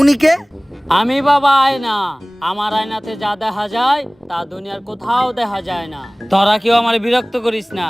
উনি কে? আমি বাবা আয়না। আমার আয়নাতে যা দেখা যায় তা দুনিয়ার কোথাও দেখা যায় না। তোরা কেউ আমার বিরক্ত করিস না।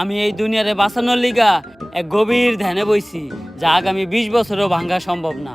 আমি এই দুনিয়ারে বাঁচানোর লিগা এক গভীর ধ্যানে বইছি যা আগামী বিশ বছরও ভাঙ্গা সম্ভব না।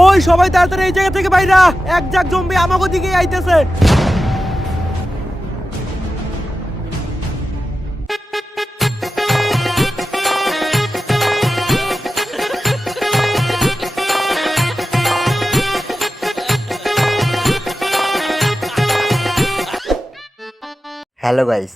ওই সবাই তাড়াতাড়ি এই জায়গা থেকে বাইরা। এক জাক জম্বি আমাকে দিকে আইতেছে। হ্যালো গাইস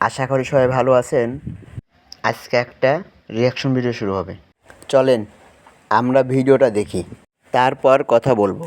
আশা করি সবাই ভালো আছেন। আজকে একটা রিয়াকশন ভিডিও শুরু হবে। চলেন আমরা ভিডিওটা দেখি। তারপর কথা বলব।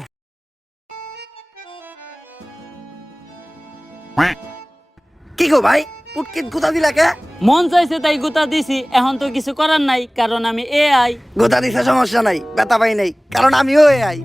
কি গো ভাই পুটকিত গুতা দিলা কে? মন চাইছে তাই গুতা দিছি এখন তো কিছু করার নাই কারণ আমি এ আই গোতা দিছে সমস্যা নাই ব্যথা পাই নাই কারণ আমিও আই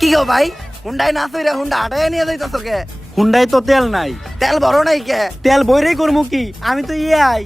কি গো ভাই হুন্ডাই না সইরা হুন্ডা আটায় নিয়ে যাইতাছ কে হুন্ডাই তো তেল নাই। তেল বড় নাই কে? তেল বইরেই করব কি? আমি তো ইয়ে আই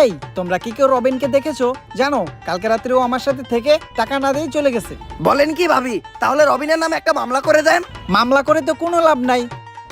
এই তোমরা কি কেউ রবিনকে দেখেছ? জানো কালকে রাত্রে ও আমার সাথে থেকে টাকা না দিয়ে চলে গেছে। বলেন কি ভাবি তাহলে রবিনের নামে একটা মামলা করে দেন মামলা করে তো কোনো লাভ নাই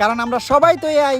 কারণ আমরা সবাই তো এআই।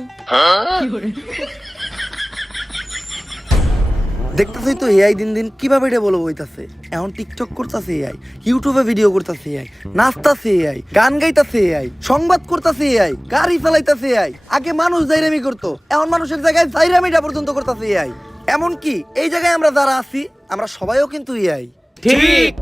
দেখতেছই তো এআই দিন দিন কীভাবে এটা বলে বইতাছে এখন টিকটক করতেছে এআই ইউটিউবে ভিডিও করতেছে এআই নাচতাছে এআই গান গাইতাছে এআই সংবাদ করতেছে এআই গাড়ি চালাইতাছে এআই আগে মানুষ জাইরামি করতো এখন মানুষের জায়গায় জাইরামিটা পর্যন্ত করতেছে এআই এমন কি এই জায়গায় আমরা যারা আছি আমরা সবাইও কিন্তু এআই ঠিক।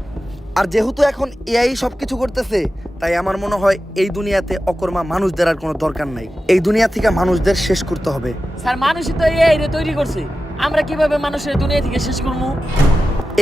আর যেহেতু এখন এআই সবকিছু করতেছে তাই আমার মনে হয় এই দুনিয়াতে অকর্মা মানুষদের আর কোনো দরকার নাই। এই দুনিয়া থেকে মানুষদের শেষ করতে হবে। স্যার মানুষই তো এআই রে তৈরি করছে। আমরা কীভাবে মানুষের দুনিয়া থেকে শেষ করব?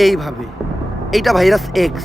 এইভাবে। এইটা ভাইরাস এক্স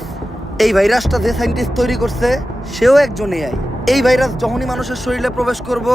এই ভাইরাসটা যে সাইন্টিস্ট তৈরি করছে সেও একজন এআই এই ভাইরাস যখনই মানুষের শরীরে প্রবেশ করব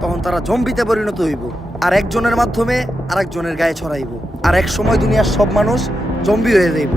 তখন তারা জম্বিতে পরিণত হইব। আর একজনের মাধ্যমে আর একজনের গায়ে ছড়াইব। আর এক সময় দুনিয়ার সব মানুষ জম্বি হয়ে যাইব।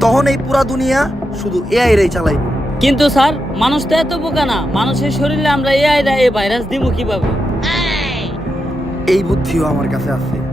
তখন এই পুরা দুনিয়া শুধু এআই রেই চালাইব। কিন্তু স্যার মানুষ তো এত বোকা না। মানুষের শরীরে আমরা এআই রা এই ভাইরাস দিব কীভাবে? এই বুদ্ধিও আমার কাছে আছে।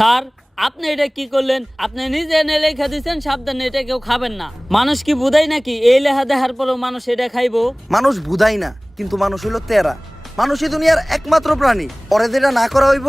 স্যার, আপনি এটা কি করলেন? আপনি নিজে এনে লেখা দিচ্ছেন সাবধানে এটা কেউ খাবেন না। মানুষ কি বুঝাই নাকি? এই লেখা দেখার পরেও মানুষ এটা খাইবো? মানুষ বুঝাই না, কিন্তু মানুষ হইল তেরা। মানুষই দুনিয়ার একমাত্র প্রাণী। পরে যেটা না করা হইব,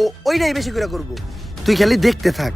ও ওইটাই বেশি করে করব। তুই খালি দেখতে থাক।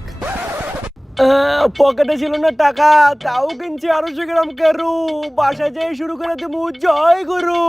পকেটে ছিল না টাকা, তাও কিনছি আড়াইশো গ্রাম কেরু। বাসায় যেয়ে শুরু করে দেবো। জয় গুরু।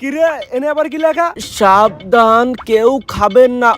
কিরে, এনে আবার কি লেখা? সাবধান, কেউ খাবেন না।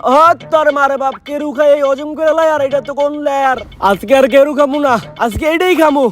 তোর মারে বাপ, কেরু খাই এই হজম করে লাই, আর এটা তো কোন লেয়ার? আজকে আর কেরু খামু না। আজকে এটাই খামু।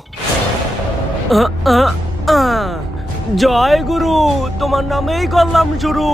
জয় গুরু, তোমার নামেই করলাম শুরু।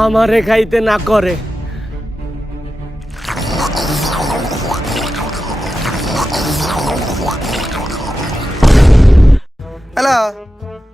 আমারে খাইতে না করে। হ্যালো?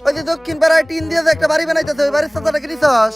ওই যে দক্ষিণ পাড়ায় টিন দিয়ে যে একটা বাড়ি বানাইতেছে ওই বাড়ির সাথে কি নিছস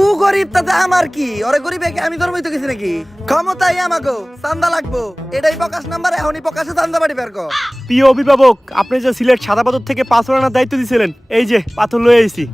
ও গরিব তাতে আমার কি? ওরে গরিব একে আমি ধর্মই তো গেছি নাকি? ক্ষমতাই আমাকে চান্দা লাগবো। এটাই প্রকাশ নাম্বার এখনই প্রকাশে চান্দা বাড়ি বের কর। প্রিয় অভিভাবক আপনি যে সিলেট সাদা পাথর থেকে পাথর আনার দায়িত্ব দিয়েছিলেন এই যে পাথর লয়ে এসেছি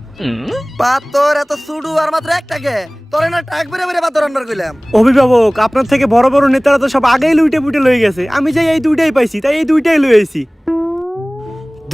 পাথর এত সুডু আর মাত্র একটাকে তোরে না টাক বেড়ে বেড়ে পাথর আনবার কইলাম। অভিভাবক আপনার থেকে বড় বড় নেতারা তো সব আগেই লুইটে পুটে লয়ে গেছে। আমি যাই এই দুইটাই পাইছি তাই এই দুইটাই লয়ে এসেছি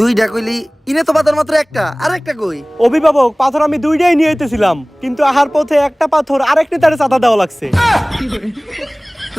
দুইটা কইলি ইনে তো পাথর মাত্র একটা আর একটা কই? অভিভাবক পাথর আমি দুইটাই নিয়ে যেতেছিলাম কিন্তু আহার পথে একটা পাথর আরেক নেতারে চাঁদা দেওয়া লাগছে।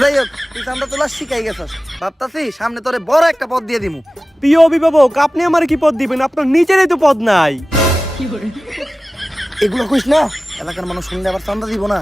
যাই হোক তুই চান্দা তোলা শিখাই গেছস। ভাবতাছি সামনে তোরে বড় একটা পথ দিয়ে দিমু। প্রিয় অভিভাবক আপনি আমার কি পদ দিবেন? আপনার নিজেরই তো পদ নাই। এগুলো কইস না এলাকার মানুষ শুনলে আবার চান্দা দিব না।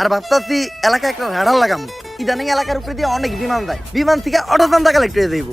আর ভাবতাছি এলাকায় একটা রাডার লাগাম। ইদানিং এলাকার উপরে দিয়ে অনেক বিমান যায়। বিমান থেকে অটো চান্দা কালেক্ট হয়ে যাইব।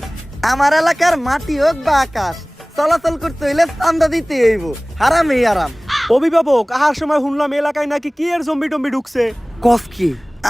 আমার এলাকার মাটি হোক বা আকাশ চলাচল করতে হইলে চান্দা দিতে হইব। হারামই আরাম অভিভাবক আহার সময় শুনলাম এলাকায় নাকি কি এর জম্বি টম্বি ঢুকছে? কস কি?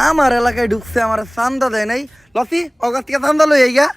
আমার এলাকায় ঢুকছে আমার চান্দা দেয় নাই। লসি অগাছ থেকে চান্দা লই আইগা।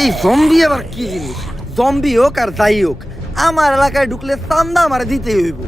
এই জম্বি আবার কি জিনিস? জম্বি হোক আর যাই হোক আমার এলাকায় ঢুকলে চান্দা আমার দিতে হইব।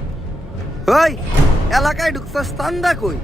ওই এলাকায় ঢুকছস চান্দা কই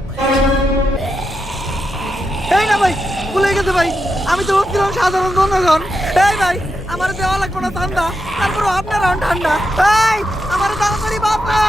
এই না ভাই ভুলে গেছে ভাই আমি তো ভাবছিলাম সাধারণ জনগণ এই ভাই আমার দেওয়া লাগবে না চান্দা তারপর আপনার ঠান্ডা এই আমার তাড়াতাড়ি বাবা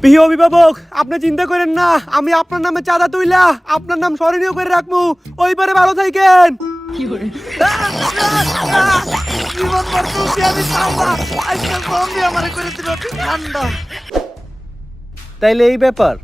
প্রিয় অভিভাবক আপনি চিন্তা করেন না আমি আপনার নামে চাঁদা তুইলা আপনার নাম স্মরণীয় করে রাখব ওই ওইবারে ভালো থাকেন জীবন আমার করে দিল ঠান্ডা তাইলে এই ব্যাপার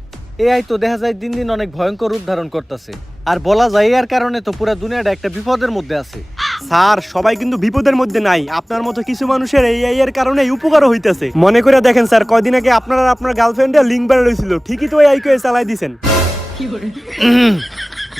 এআই তো দেখা যায় দিন দিন অনেক ভয়ঙ্কর রূপ ধারণ করতেছে। আর বলা যায় এর কারণে তো পুরো দুনিয়াটা একটা বিপদের মধ্যে আছে। স্যার সবাই কিন্তু বিপদের মধ্যে নাই। আপনার মতো কিছু মানুষের এই এই এর কারণে উপকারও হইতেছে। মনে করে দেখেন স্যার কয়দিন আগে আপনার আর আপনার গার্লফ্রেন্ডের লিঙ্ক বের হয়েছিল ঠিকই তো এই কে চালাই দিছেন।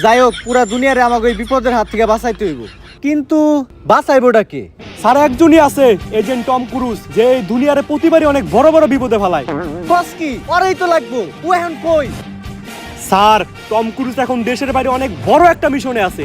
যাই হোক পুরা দুনিয়ারে আমাকে ওই বিপদের হাত থেকে বাঁচাইতে হইব। কিন্তু বাঁচাইবোটা কে? স্যার একজনই আছে এজেন্ট টম ক্রুজ যে এই দুনিয়ারে প্রতিবারই অনেক বড় বড় বিপদে ফেলায়। বস কি? ওরাই তো লাগবো। ও এখন কই? স্যার টম ক্রুজ এখন দেশের বাইরে অনেক বড় একটা মিশনে আছে।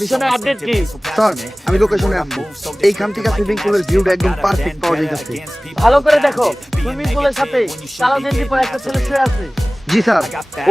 মিশনের আপডেট কি? স্যার আমি লোকেশনে আসছি এইখান থেকে সুইমিং পুলের ভিউটা একদম পারফেক্ট পাওয়া যাইতেছে ভালো করে দেখো সুইমিং পুলের সাথে কালো গেঞ্জি পরে একটা ছেলে শুয়ে আছে। জি স্যার।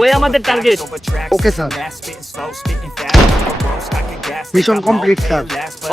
ওই আমাদের target okay sir. Mission complete sir.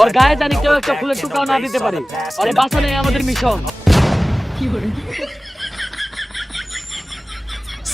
ওর গায়ে জানি কেউ একটা ফুলের টুকাও না দিতে পারে। আরে বাঁচানো আমাদের মিশন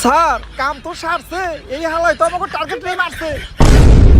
স্যার কাম তো সারছে। এই হালাই তো আমাকে টার্গেট নিয়ে মারছে।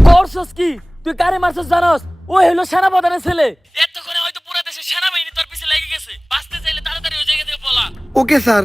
করছস কি? তুই কারে মারছস জানস? ও হলো সেনাপ্রধানের ছেলে। এতক্ষণে হয়তো পুরো দেশের সেনাবাহিনী তোর পিছে লেগে গেছে। বাঁচতে চাইলে তাড়াতাড়ি ওই জায়গা থেকে পলা। Okay sir.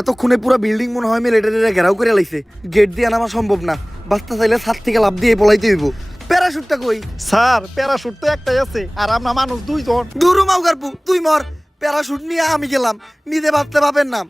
এতক্ষণে পুরো বিল্ডিং মনে হয় মিলিটারিরা ঘেরাও করে লাইছে। গেট দিয়ে নামা সম্ভব না। বাস্তা চাইলে ছাদ থেকে লাভ দিয়ে পলাইতে হইব। প্যারাশুটটা কই? স্যার প্যারাশুট তো একটাই আছে আর আমরা মানুষ দুইজন। দূরু মাউগারপু তুই মর। প্যারাশুট নিয়ে আমি গেলাম। নিজে ভাবতে ভাবেন নাম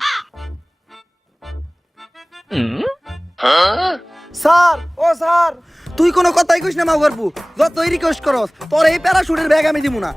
স্যার ও স্যার। তুই কোনো কথাই কইস না মাউগারপু যতই রিকোয়েস্ট করস, তোর এই প্যারাশুটের ব্যাগ আমি দিব না।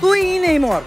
তুই নেই মর।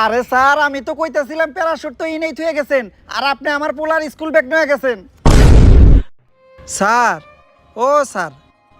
আরে স্যার, আমি তো কইতাছিলাম প্যারাশুট তো ইনেই থুয়ে গেছেন, আর আপনি আমার পোলার স্কুল ব্যাগ নিয়ে গেছেন। স্যার, ও স্যার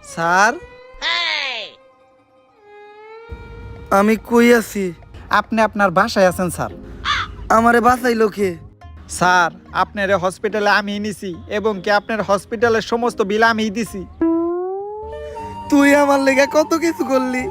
স্যার। আমি কই আছি? আপনি আপনার বাসায় আছেন, স্যার। আমারে বাঁচাইলো কে? স্যার আপনার হসপিটালে আমি নিছি এবং কি আপনার হসপিটালের সমস্ত বিল আমি দিছি। তুই আমার লেগে কত কিছু করলি?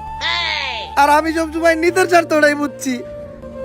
আর আমি সব সময় নিতের স্বার্থটাই বুঝছি।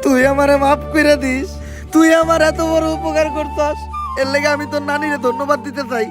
তুই আমারে মাফ করে দিস। তুই আমার এত বড় উপকার করছস। এর লেগে আমি তোর নানিরে ধন্যবাদ দিতে চাই।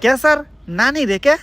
কে স্যার? নানি রে কে?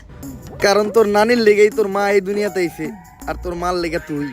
কারণ তোর নানির লেগেই তোর মা এই দুনিয়াতে আইছে আর তোর মার লেগে তুই।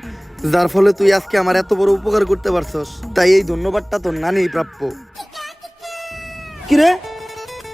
যার ফলে তুই আজকে আমার এত বড় উপকার করতে পারছস। তাই এই ধন্যবাদটা তোর নানি প্রাপ্য। কিরে?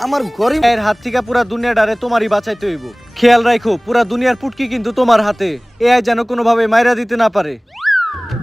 আমার ঘরে এর হাত থেকে পুরা দুনিয়াটারে তোমারই বাঁচাইতে হইব। খেয়াল রাখো পুরা দুনিয়ার পুটকি কিন্তু তোমার হাতে। এআই যেন কোনোভাবে মাইরা দিতে না পারে।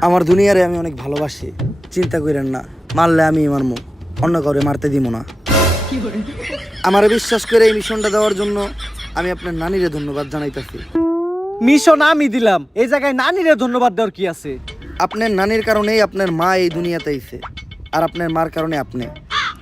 আমার দুনিয়ারে আমি অনেক ভালোবাসি। চিন্তা করেন না মারলে আমি মারমু। অন্য কাউরে মারতে দিব না। আমার বিশ্বাস করে এই মিশনটা দেওয়ার জন্য আমি আপনার নানিরে ধন্যবাদ জানাইতেছি। মিশন আমি দিলাম। এই জায়গায় নানিরে ধন্যবাদ দেওয়ার কি আছে? আপনার নানির কারণেই আপনার মা এই দুনিয়াতে আইছে আর আপনার মার কারণে আপনি।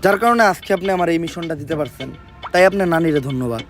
যার কারণে আজকে আপনি আমার এই মিশনটা দিতে পারছেন তাই আপনার নানিরে ধন্যবাদ।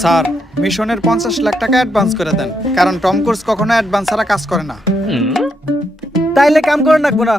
স্যার মিশনের পঞ্চাশ লাখ টাকা অ্যাডভান্স করে দেন কারণ টম কোর্স কখনো অ্যাডভান্স ছাড়া কাজ করে না। তাইলে কাম করে রাখব না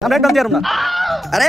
আমরা একদম দিয়ার না। আরে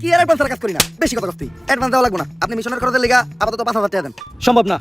কি আর অ্যাডভান্স কাজ করি না? বেশি কথা করতে অ্যাডভান্স দেওয়া লাগবে না। আপনি মিশনের খরচের লেগা আপাতত পাঁচ হাজার টাকা দেন। সম্ভব না।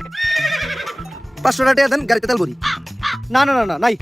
পাঁচশো টাকা দেন গাড়িতে তেল ভরি। না না না না নাই।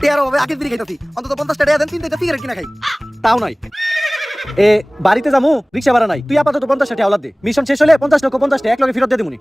টেয়ার হবে আগে ফিরে খাইতাছি। অন্তত পঞ্চাশ টাকা দেন তিনটা সিগারেট কিনা খাই। তাও নাই। এ বাড়িতে যামু রিক্সা ভাড়া নাই। তুই আপাতত পঞ্চাশ টাকা আওলাদ দে। মিশন শেষ হলে পঞ্চাশ লক্ষ পঞ্চাশ টাকা এক লগে ফেরত দিয়ে দিবনি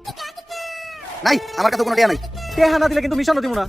নাই আমার কাছে কোনো টাকা নাই। টেহা না দিলে কিন্তু মিশনও দিব না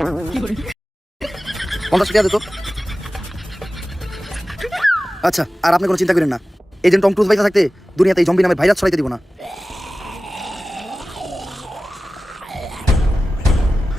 পঞ্চাশ টাকা দিত আচ্ছা আর আপনি কোনো চিন্তা করেন না। এজেন্ট টম ক্রুজ বাইসা থাকতে দুনিয়াতে এই জম্বি নামের ভাইরাস ছড়াইতে দিব না।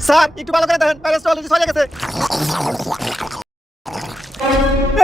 স্যার, একটু ভালো করে দেখেন অলরেডি চলে গেছে।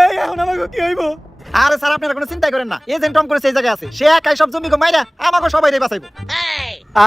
এই, এখন আমাকে কি হইব? আরে স্যার, আপনারা কোনো চিন্তা করেন না। এজেন্ট টম করে সেই জায়গায় আছে। সে একাই সব জমি মাইরা আমাকে সবাই রে বাঁচাইবো।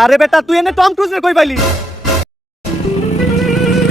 আরে বেটা, তুই এনে টম ক্রুজের কই পাইলি?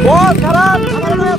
বস খারাপ আমার নয়া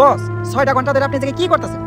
বস ছয়টা ঘণ্টা ধরে আপনি থেকে কি করতেছেন?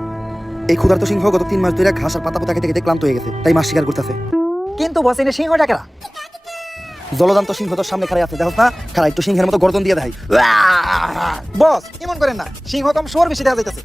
এই ক্ষুধার্ত সিংহ গত তিন মাস ধরে ঘাস আর পাতা পাতা খেতে খেতে ক্লান্ত হয়ে গেছে তাই মাছ শিকার করতেছে। কিন্তু বস এনে সিংহটা কেরা? জলদান্ত সিংহ তোর সামনে খারাই আছে দেখো না? খারাই তো সিংহের মতো গর্দন দিয়ে দেয় বস এমন করেন না সিংহ কম সোর বেশি দেখা যাইতেছে।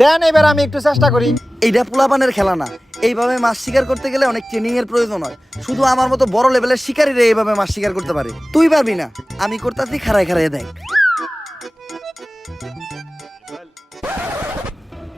দেন এবার আমি একটু চেষ্টা করি। এইটা পোলাপানের খেলা না। এইভাবে মাছ শিকার করতে গেলে অনেক ট্রেনিং এর প্রয়োজন হয়। শুধু আমার মতো বড় লেভেলের শিকারীরা এইভাবে মাছ শিকার করতে পারে। তুই পারবি না। আমি করতেছি খারাই খারাই দেখ।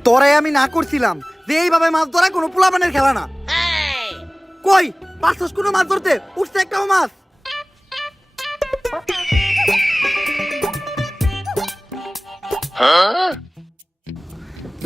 তোরে আমি না করছিলাম। যে এইভাবে মাছ ধরা কোনো পোলাপানের খেলা না। কই পাঁচশো কোনো মাছ ধরতে? উঠছে একটাও মাছ।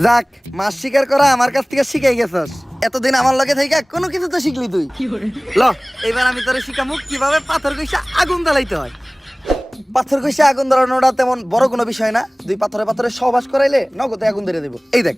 যাক মাছ শিকার করা আমার কাছ থেকে শিখাই গেছস। এতদিন আমার লগে থেকে কোনো কিছু তো শিখলি তুই। ল এবার আমি তোরে শিখামু কীভাবে পাথর কইসা আগুন জ্বালাইতে হয়। পাথর কইসা আগুন ধরানোটা তেমন বড় কোনো বিষয় না। দুই পাথরে পাথরে সহবাস করাইলে নগদে আগুন ধরে দেবো। এই দেখ।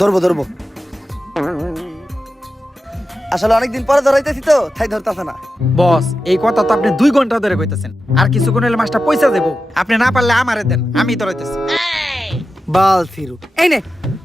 ধরবো ধরবো। আসলে অনেকদিন পরে ধরাইতেছি তো তাই ধরতেছে না। বস এই কথা তো আপনি দুই ঘণ্টা ধরে কইতেছেন। আর কিছুক্ষণ হলে মাছটা পয়সা দেবো। আপনি না পারলে আমারে দেন আমি ধরাইতেছি। বাল ফিরু এই নে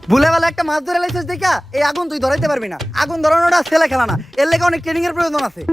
ভুলে বেলা একটা মাছ ধরে লাইছিস দেখা এই আগুন তুই ধরাইতে পারবি না। আগুন ধরানোটা ছেলে খেলা না। এর লেগে অনেক ট্রেনিং এর প্রয়োজন আছে।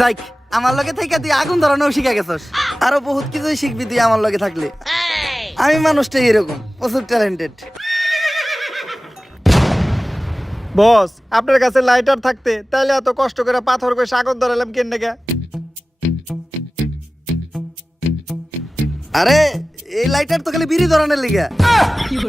যাইক আমার লগে থেকে তুই আগুন ধরানো শিখে গেছস। আরও বহুত কিছুই শিখবি তুই আমার লগে থাকলে। আমি মানুষটাই এরকম প্রচুর ট্যালেন্টেড বস আপনার কাছে লাইটার থাকতে তাহলে এত কষ্ট করে পাথর করে সাগর ধরালাম কেন আরে এই লাইটার তো খালি বিড়ি ধরানোর লিগে।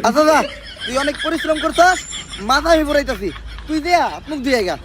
আচ্ছা দা তুই অনেক পরিশ্রম করছস, মাথা আমি পড়াইতাছি তুই দেয়া, মুখ দিয়ে গা।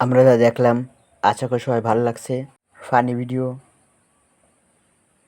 আমরা যা দেখলাম, আশা করি সবাই ভালো লাগছে। Funny video.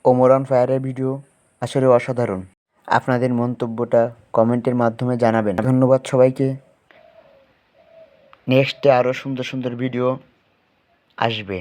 ওমর অন ফায়ারের ভিডিও আসলে অসাধারণ। আপনাদের মন্তব্যটা কমেন্টের মাধ্যমে জানাবেন। ধন্যবাদ সবাইকে। নেক্সটে আরও সুন্দর সুন্দর ভিডিও আসবে।